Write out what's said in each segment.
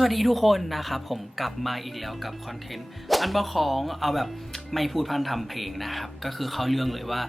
สวัสดีทุกคนนะครับผมกลับมาอีกแล้วกับคอนเทนต์อันบอของเอาแบบไม่พูดพันทำเพลงนะครับ ก็คือเขาเรื่องเลยว่า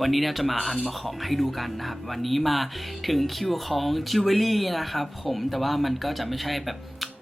วันนี้เนี่ยจะมาอันบอของให้ดูกันนะครับ วันนี้มาถึงคิวของจิวเวลรี่นะครับผมแต่ว่ามันก็จะไม่ใช่แบบ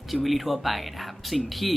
จิวเวลรี่ทั่วไปนะครับ สิ่งที่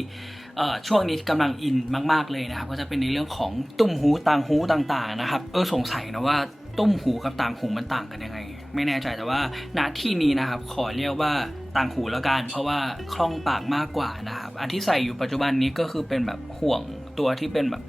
ช่วงนี้กำลังอินมาก ๆเลยนะครับ ก็จะเป็นในเรื่องของตุ่มหูต่างหูต่าง ๆ นะครับ เออสงสัยนะว่า ตุ้มหูกับต่างหูมันต่างกันยังไง ไม่แน่ใจแต่ว่าณที่นี้นะครับขอเรียกว่าต่างหูแล้วกัน เพราะว่าคล่องปากมากกว่านะครับอันที่ใส่อยู่ปัจจุบันนี้ก็คือเป็นแบบห่วงตัวที่เป็นแบบ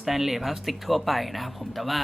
สแตนเลสพลาสติกทั่วไปนะครับผมแต่ว่า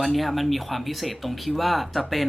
วันนี้มันมีความพิเศษตรงที่ว่าจะเป็น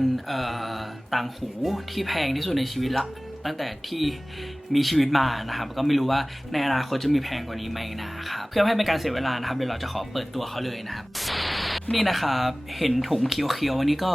ต่างหูที่แพงที่สุดในชีวิตละตั้งแต่ที่มีชีวิตมานะครับก็ไม่รู้ว่าในอนาคตจะมีแพงกว่านี้ไหมนะครับเพื่อให้เป็นการเสียเวลานะครับเดี๋ยวเราจะขอเปิดตัวเขาเลยนะครับ นี่นะครับเห็นถุงเขียวๆอันนี้ก็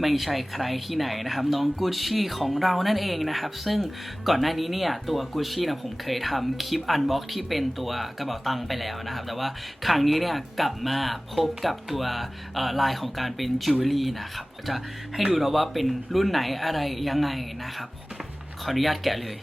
ไม่ใช่ใครที่ไหนนะครับ น้องกุชชี่ของเรานั่นเองนะครับ ซึ่งก่อนหน้านี้เนี่ยตัวกุชชี่นะผมเคยทำคลิปอันบ็อกที่เป็นตัวกระเป๋าตังค์ไปแล้วนะครับ แต่ว่าครั้งนี้เนี่ยกลับมาพบกับตัวลายของการเป็นจิวเวลรี่นะครับจะให้ดูนะว่าเป็นรุ่นไหนอะไรยังไงนะครับ ขออนุญาตแกะเลย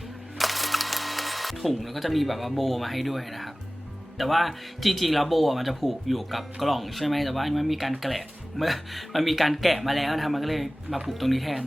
ถุงแล้วก็จะมีแบบว่าโบมาให้ด้วยนะครับ แต่ว่าจริงๆแล้วโบมันจะผูกอยู่กับกล่องใช่ไหมแต่ว่ามันมีการแกะเมื่อมันมีการแกะมาแล้วนะมันก็เลยมาผูกตรงนี้แทน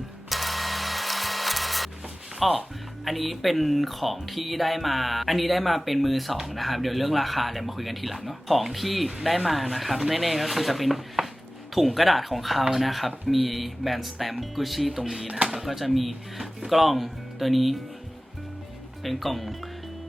อ้ออันนี้เป็นของที่ได้มา อันนี้ได้มาเป็นมือสองนะครับ เดี๋ยวเรื่องราคาเดี๋ยวมาคุยกันทีหลังเนาะ ของที่ได้มานะครับแน่ๆก็คือจะเป็นถุงกระดาษของเขานะครับ มีแบรนด์สแตมป์กุชชี่ตรงนี้นะครับ แล้วก็จะมีกล้องตัวนี้ เป็นกล่อง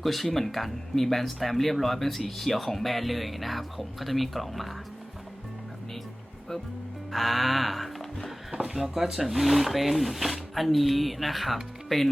กุชชี่เหมือนกัน มีแบรนด์สแตมป์เรียบร้อยเป็นสีเขียวของแบรนด์เลยนะครับ ผมก็จะมีกล่องมา แบบนี้ปึ๊บอ่าแล้วก็จะมีเป็นอันนี้นะครับ เป็น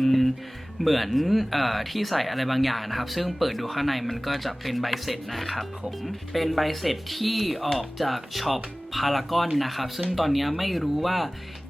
เหมือนออที่ใส่อะไรบางอย่างนะครับ ซึ่งเปิดดูข้างในมันก็จะเป็นใบเสร็จนะครับผมเป็นใบเสร็จที่ออกจากช็อปพารากอนนะครับ ซึ่งตอนนี้ไม่รู้ว่า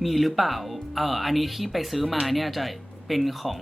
มีหรือเปล่าเอออันนี้ที่ไปซื้อมาเนี่ยจะเป็นของ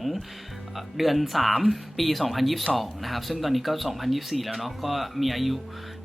เอ่อเดือน 3 ปี 2022 นะครับ ซึ่งตอนนี้ก็ 2024 แล้วเนาะ ก็มีอายุ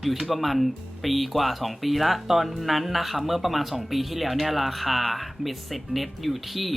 อยู่ที่ประมาณปีกว่า 2 ปีละ ตอนนั้นนะครับเมื่อประมาณ 2 ปีที่แล้วเนี่ยราคาเบ็ดเสร็จเน็ตอยู่ที่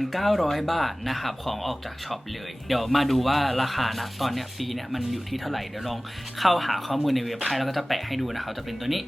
11,900 บาทนะครับของออกจากช็อปเลย เดี๋ยวมาดูว่าราคานะตอนเนี้ยปีเนี้ยมันอยู่ที่เท่าไหร่ เดี๋ยวลองเข้าหาข้อมูลในเว็บให้แล้วก็จะแปะให้ดูนะครับจะเป็นตัวนี้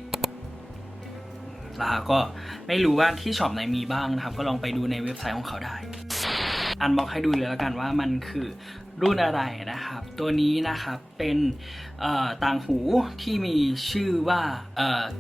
ราคาก็ไม่รู้ว่าที่ช็อปไหนมีบ้างนะครับ ก็ลองไปดูในเว็บไซต์ของเขาได้ อันบอกให้ดูเลยแล้วกันว่ามันคือรุ่นอะไรนะครับ ตัวนี้นะครับเป็นต่างหูที่มีชื่อว่า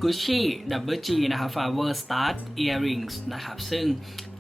Gucci Double G นะครับ Flower Start Earrings นะครับ ซึ่ง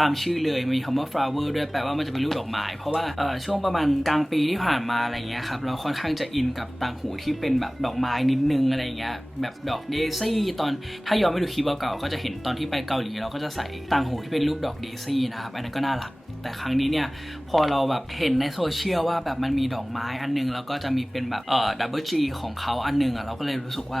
ตามชื่อเลยมีคำว่า flower ด้วยแปลว่ามันจะเป็นรูปดอกไม้เพราะว่าช่วงประมาณกลางปีที่ผ่านมาอะไรเงี้ยครับเราค่อนข้างจะอินกับต่างหูที่เป็นแบบดอกไม้นิดนึงอะไรเงี้ยแบบดอกเดซี่ตอนถ้าย้อนไปดูคลิปเก่าๆก็จะเห็นตอนที่ไปเกาหลีเราก็จะใส่ต่างหูที่เป็นรูปดอกเดซี่นะครับอันนั้นก็น่ารัก แต่ครั้งนี้เนี่ยพอเราแบบเห็นในโซเชียลว่าแบบมันมีดอกไม้อันนึงแล้วก็จะมีเป็นแบบเอ่อดับเบิลจีของเขาอันนึงอะเราก็เลยรู้สึกว่า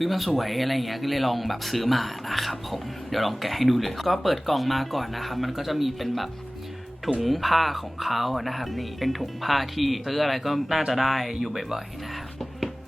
วิมันสวยอะไรเงี้ยก็เลยลองแบบซื้อมานะครับผมเดี๋ยวลองแกะให้ดูเลย ก็เปิดกล่องมาก่อนนะครับมันก็จะมีเป็นแบบถุงผ้าของเขานะครับนี่เป็นถุงผ้าที่ซื้ออะไรก็น่าจะได้อยู่บ่อยๆนะครับ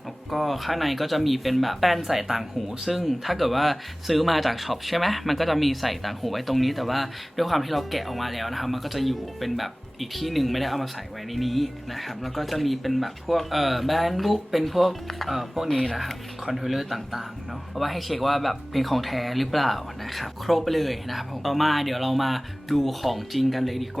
แล้วก็ข้างในก็จะมีเป็นแบบแป้นใส่ต่างหู ซึ่งถ้าเกิดว่าซื้อมาจากช็อปใช่ไหมมันก็จะมีใส่ต่างหูไว้ตรงนี้ แต่ว่าด้วยความที่เราแกะออกมาแล้วนะครับมันก็จะอยู่เป็นแบบ อีกที่หนึ่งไม่ได้เอามาใส่ไว้ในนี้นะครับ แล้วก็จะมีเป็นแบบพวกเอ่อแบนบุ๊กเป็นพวกเอ่อพวกนี้นะครับคอนโทรลเลอร์ต่างๆเนาะเอาไว้ให้เช็คว่าแบบเป็นของแท้หรือเปล่านะครับครบไปเลยนะครับผมต่อมาเดี๋ยวเรามาดูของจริงกันเลยดีก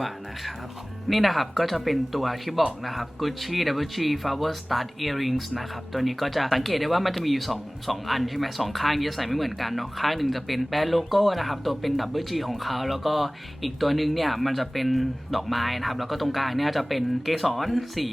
ว่านะครับนี่นะครับก็จะเป็นตัวที่บอกนะครับ Gucci Double G Flower Stud Earrings นะครับตัวนี้ก็จะสังเกตได้ว่ามันจะมีอยู่2 2อันใช่ไหมสองข้างที่จะใส่ไม่เหมือนกันเนาะข้างหนึ่งจะเป็นแบรนด์โลโก้นะครับตัวเป็น Double G ของเขาแล้วก็อีกตัวหนึ่งเนี่ยมันจะเป็นดอกไม้นะครับแล้วก็ตรงกลางเนี่ยจะเป็นเกสรสี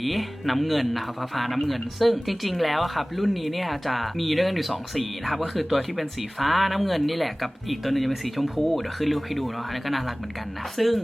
น้ำเงินนะครับฟ้าฟ้าน้ำเงิน ซึ่งจริง ๆ แล้วครับรุ่นนี้เนี่ยจะมีด้วยกันอยู่สองสีนะครับก็คือตัวที่เป็นสีฟ้าน้ำเงินนี่แหละกับอีกตัวหนึงจะเป็นสีชมพูเดี๋ยวขึ้นรูปให้ดูเนาะอันนี้ก็น่ารักเหมือนกันนะซึ่ง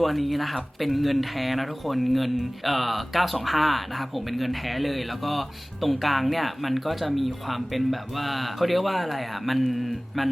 ตัวนี้นะครับเป็นเงินแท้นะทุกคนเงินเอ่อ925 นะครับผมเป็นเงินแท้เลย แล้วก็ตรงกลางเนี่ยมันก็จะมีความเป็นแบบว่าเขาเรียกว่าอะไรอะมันมัน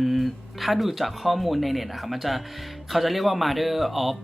ถ้าดูจากข้อมูลในเน็ตอะครับมันจะเขาจะเรียกว่า mother of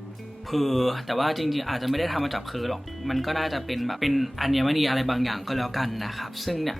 เพอแต่ว่าจริง ๆ อาจจะไม่ได้ทำมาจากเพอหรอก มันก็น่าจะเป็นแบบเป็นอัญมณีอะไรบางอย่างก็แล้วกันนะครับ ซึ่งเนี่ย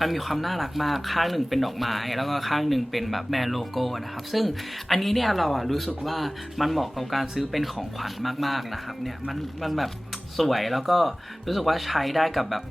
มันมีความน่ารักมากข้างหนึ่งเป็นดอกไม้ แล้วก็ข้างหนึ่งเป็นแบบแบรนด์โลโก้นะครับ ซึ่งอันนี้เนี่ยเราอะรู้สึกว่ามันเหมาะกับการซื้อเป็นของขวัญมากๆนะครับเนี่ยมันมันแบบสวยแล้วก็รู้สึกว่าใช้ได้กับแบบ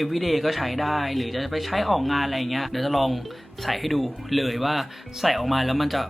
everyday ก็ใช้ได้ หรือจะไปใช้ออกงานอะไรเงี้ยเดี๋ยวจะลองใส่ให้ดูเลยว่าใส่ออกมาแล้วมันจะ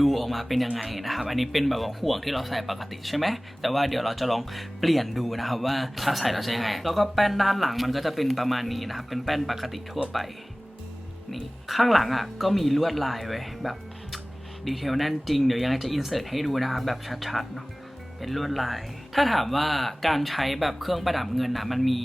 ดูออกมาเป็นยังไงนะครับ อันนี้เป็นแบบว่าห่วงที่เราใส่ปกติใช่ไหม แต่ว่าเดี๋ยวเราจะลองเปลี่ยนดูนะครับว่าถ้าใส่เราจะยังไง แล้วก็แป้นด้านหลังมันก็จะเป็นประมาณนี้นะครับ เป็นแป้นปกติทั่วไป นี่ข้างหลังอะก็มีลวดลายไว้แบบดีเทลแน่นจริง เดี๋ยวยังไงจะอินเสิร์ตให้ดูนะครับแบบชัดๆเนาะ เป็นลวดลาย ถ้าถามว่าการใช้แบบเครื่องประดับเงินนะมันมี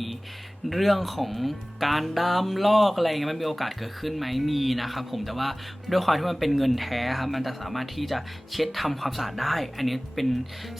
เรื่องของการดำลอกอะไรเงี้ยมันมีโอกาสเกิดขึ้นไหมมีนะครับผมแต่ว่าด้วยความที่มันเป็นเงินแท้ครับมันจะสามารถที่จะเช็ดทำความสะอาดได้ อันนี้เป็น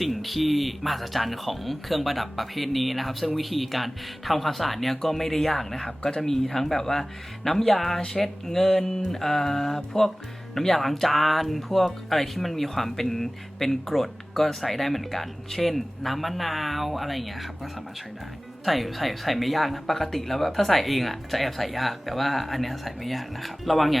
สิ่งที่มหัศจรรย์ของเครื่องประดับประเภทนี้นะครับ ซึ่งวิธีการทำความสะอาดเนี่ยก็ไม่ได้ยากนะครับ ก็จะมีทั้งแบบว่าน้ำยาเช็ดเงินเอ่อพวก น้ำยาล้างจานพวกอะไรที่มันมีความเป็นเป็นกรดก็ใส่ได้เหมือนกัน เช่น น้ำมะนาวอะไรอย่างเงี้ยครับก็สามารถใช้ได้ ใส่ใส่ใส่ไม่ยากนะปกติแล้วแบบถ้าใส่เองอะจะแอบใส่ยากแต่ว่าอันเนี้ยใส่ไม่ยากนะครับระวังอย่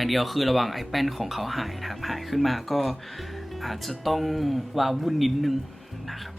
างเดียวคือระวังไอ้แป้นของเขาหายนะครับหายขึ้นมาก็อาจจะต้องวาวุ่นนิดนึงนะครับ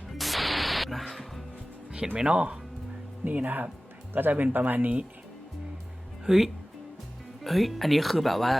นะเห็นไหมนอนี่นะครับ ก็จะเป็นประมาณนี้เฮ้ยเฮ้ยอันนี้คือแบบว่า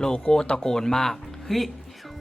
โลโก้ตะโกนมากเฮ้ย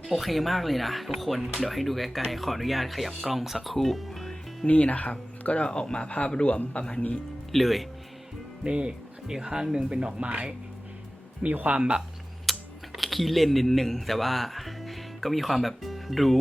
โอเคมากเลยนะทุกคนเดี๋ยวให้ดูใกล้ๆขออนุญาตขยับกล้องสักครู่ นี่นะครับ ก็จะออกมาภาพรวมประมาณนี้เลย นี่อีกข้างหนึ่งเป็นดอกไม้ มีความแบบขี้เล่นนิดหนึ่งแต่ว่าก็มีความแบบ หรู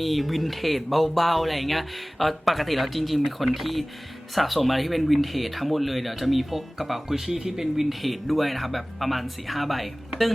มีวินเทจเบาๆอะไรเงี้ยเอ่อปกติแล้วจริง ๆ เป็นคนที่สะสมอะไรที่เป็นวินเทจทั้งหมดเลยเดี๋ยวจะมีพวกกระเป๋ากุชชี่ที่เป็นวินเทจด้วยนะครับแบบประมาณ4ีหใบ ซึ่ง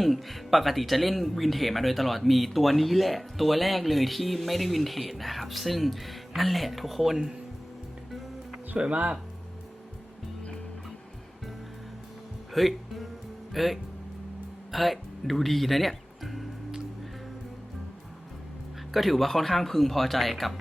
ปกติจะเล่นวินเทจมาโดยตลอดมีตัวนี้แหละ ตัวแรกเลยที่ไม่ได้วินเทจนะครับ ซึ่งนั่นแหละทุกคน สวยมาก เฮ้ยเฮ้ยเฮ้ยดูดีนะเนี่ย ก็ถือว่าค่อนข้างพึงพอใจกับ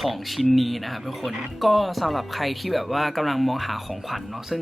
ของชิ้นนี้นะครับทุกคนก็สำหรับใครที่แบบว่ากำลังมองหาของขวัญเนาะซึ่ง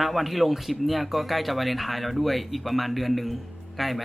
ณวันที่ลงคลิปเนี่ยก็ใกล้จะวาเลนไทน์แล้วด้วยอีกประมาณเดือนหนึ่งใกล้ไหม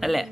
นั่นแหละ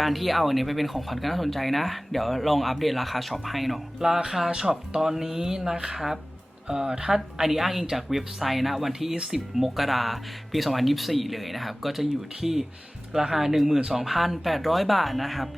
การที่เอาอันนี้ไปเป็นของขวัญก็น่าสนใจนะ เดี๋ยวลองอัปเดตราคาช็อปให้เนาะราคาช็อปตอนนี้นะครับ ถ้าอันนี้อ้างอิงจากเว็บไซต์นะวันที่ 10 มกราปี 2024 เลยนะครับ ก็จะอยู่ที่ราคา 12,800 บาทนะครับ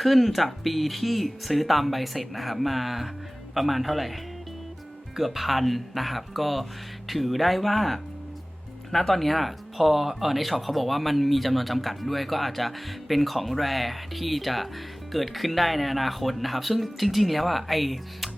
ขึ้นจากปีที่ซื้อตามใบเสร็จนะครับมาประมาณเท่าไหร่เกือบพันนะครับ ก็ถือได้ว่าณตอนนี้พอเออในช็อปเขาบอกว่ามันมีจำนวนจำกัดด้วย ก็อาจจะเป็นของแรที่จะ เกิดขึ้นได้ในอนาคตนะครับ ซึ่งจริง ๆ แล้วอะไอ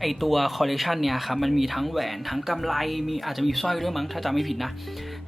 ไอตัวคอลเลกชันเนี้ยครับมันมีทั้งแหวนทั้งกำไรมีอาจจะมีสร้อยด้วยมั้งถ้าจำไม่ผิดนะ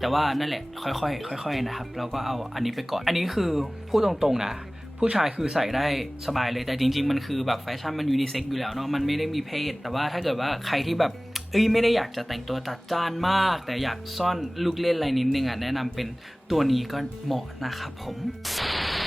แต่ว่านั่นแหละค่อยๆค่อย ๆ นะครับ เราก็เอาอันนี้ไปก่อน อันนี้คือพูดตรงๆนะผู้ชายคือใส่ได้สบายเลยแต่จริง ๆ มันคือแบบแฟชั่นมันยูนิเซ็กอยู่แล้วเนาะมันไม่ได้มีเพศ แต่ว่าถ้าเกิดว่าใครที่แบบเอ้ยไม่ได้อยากจะแต่งตัวจัดจ้านมาก แต่อยากซ่อนลูกเล่นอะไรนิดนึงอะแนะนำเป็นตัวนี้ก็เหมาะนะครับผม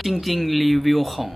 จริง ๆ รีวิวของ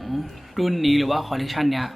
รุ่นนี้หรือว่าคอลเลคชันเนี้ย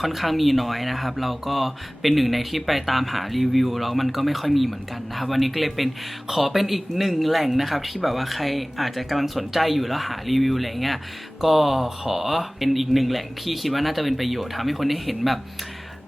ค่อนข้างมีน้อยนะครับ เราก็เป็นหนึ่งในที่ไปตามหารีวิวแล้วมันก็ไม่ค่อยมีเหมือนกันนะครับ วันนี้ก็เลยเป็นขอเป็นอีกหนึ่งแหล่งนะครับ ที่แบบว่าใครอาจจะกำลังสนใจอยู่แล้วหารีวิวอะไรเงี้ยก็ขอเป็นอีกหนึ่งแหล่งที่คิดว่าน่าจะเป็นประโยชน์ทำให้คนได้เห็นแบบ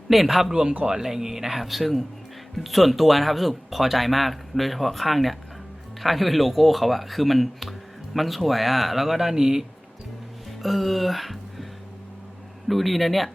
ได้เห็นภาพรวมก่อนอะไรอย่างงี้นะครับ ซึ่งส่วนตัวนะครับรู้สึกพอใจมากโดยเฉพาะข้างเนี้ยข้างที่เป็นโลโก้เขาอะคือมันมันสวยอะแล้วก็ด้านนี้ เออ ดูดีนะเนี่ย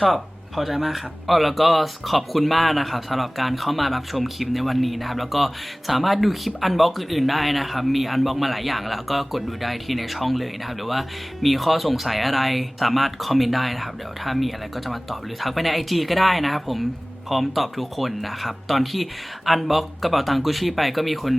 ชอบพอใจมากครับอ๋อแล้วก็ขอบคุณมากนะครับสำหรับการเข้ามารับชมคลิปในวันนี้นะครับ แล้วก็สามารถดูคลิปอันบล็อกอื่น ๆ ได้นะครับ มีอันบล็อกมาหลายอย่างแล้วก็กดดูได้ที่ในช่องเลยนะครับ หรือว่ามีข้อสงสัยอะไรสามารถคอมเมนต์ได้นะครับ เดี๋ยวถ้ามีอะไรก็จะมาตอบหรือทักไปใน IG ก็ได้นะครับผม พร้อมตอบทุกคนนะครับ ตอนที่อันบ็อกกระเป๋าตังกุชชี่ไปก็มีคน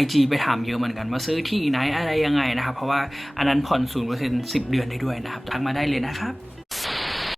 IG ไปถามเยอะเหมือนกันว่าซื้อที่ไหนอะไรยังไงนะครับ เพราะว่าอันนั้นผ่อน0% 10 เดือนได้ด้วยนะครับทักมาได้เลยนะครับ